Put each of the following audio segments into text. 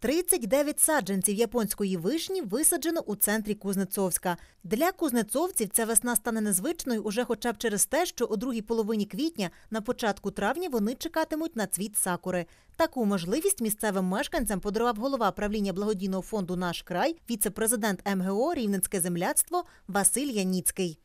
39 саджанців японської вишні висаджено у центрі Кузнецовська. Для кузнецовців ця весна стане незвичною уже хоча б через те, що у другій половині квітня, на початку травня, вони чекатимуть на цвіт сакури. Таку можливість місцевим мешканцям подарував голова правління благодійного фонду Наш край, віце-президент МГО Рівненське земляцтво Василь Яніцький.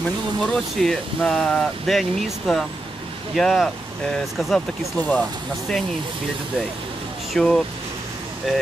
У минулому році на День міста я е, сказав такі слова на сцені біля людей, що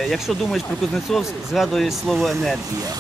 якщо думаєш про Кузнецовськ, згадуєш слово енергія.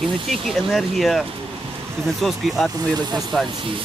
І не тільки енергія Кузнецовської атомної електростанції,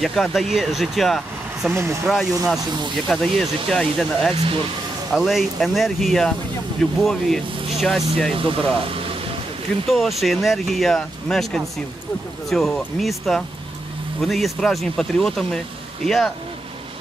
яка дає життя самому краю нашому, яка дає життя, йде на експорт, але й енергія любові, щастя і добра. Крім того, ще енергія мешканців цього міста. Вони є справжніми патріотами. І я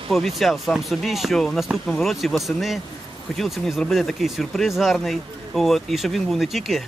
пообіцяв сам собі, що в наступному році восени хотілося мені зробити такий сюрприз гарний, от, і щоб він був не тільки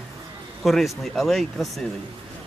корисний, але й красивий.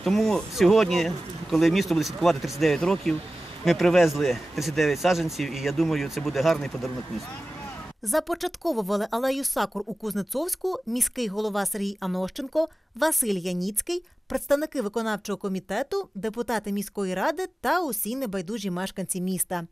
Тому сьогодні, коли місто буде святкувати 39 років, ми привезли 39 саджанців, і я думаю, це буде гарний подарунок місту. Започатковували алею сакур у Кузнецовську міський голова Сергій Анощенко, Василь Яніцький, представники виконавчого комітету, депутати міської ради та усі небайдужі мешканці міста.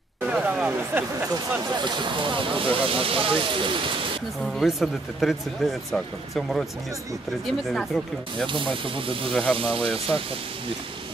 Дуже гарна традиція. Висадити 39 сакур. В цьому році місту 39 років. Я думаю, що буде дуже гарна алея сакур.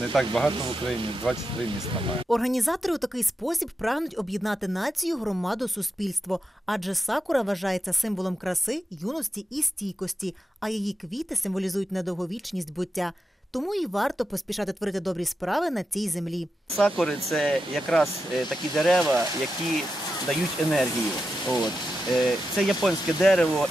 Не так багато в Україні, 23 міста має. Організатори у такий спосіб прагнуть об'єднати націю, громаду, суспільство, адже сакура вважається символом краси, юності і стійкості, а її квіти символізують недовговічність буття. Тому і варто поспішати творити добрі справи на цій землі. Сакури це якраз е, такі дерева, які дають енергію. От. Е, Це японське дерево,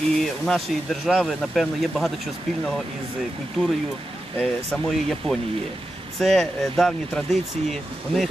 і в нашій державі, напевно, є багато чого спільного із культурою е, самої Японії. Це давні традиції, у них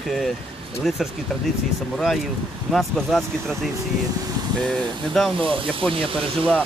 лицарські традиції самураїв, у нас козацькі традиції. Недавно Японія пережила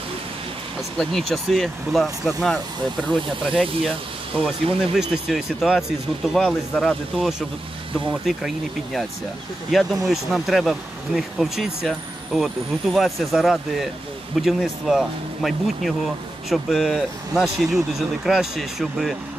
складні часи, була складна е, природня трагедія. Ось і вони вийшли з цієї ситуації, згуртувались заради того, щоб допомогти країні піднятися. Я думаю, що нам треба в них повчитися, от готуватися заради будівництва майбутнього, щоб е, наші люди жили краще, щоб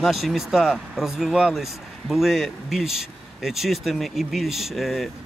наші міста розвивались, були більш е, чистими і більш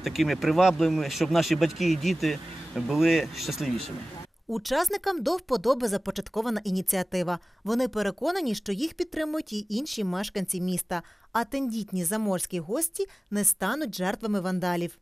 такими привабливими, щоб наші батьки і діти були щасливішими. Учасникам до вподоби започаткована ініціатива. Вони переконані, що їх підтримують і інші мешканці міста, а тендітні заморські гості не стануть жертвами вандалів.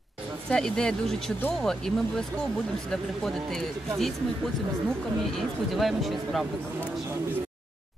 Ця ідея дуже чудова, і ми обов'язково будемо сюди приходити з дітьми, потім з внуками і сподіваємося, що справді.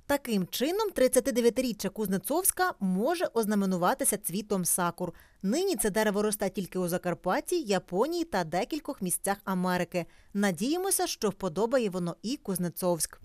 Таким чином, 39-річчя Кузнецовська може ознаменуватися цвітом сакур. Нині це дерево росте тільки у Закарпатті, Японії та декількох місцях Америки. Надіємося, що вподобає воно і Кузнецовськ.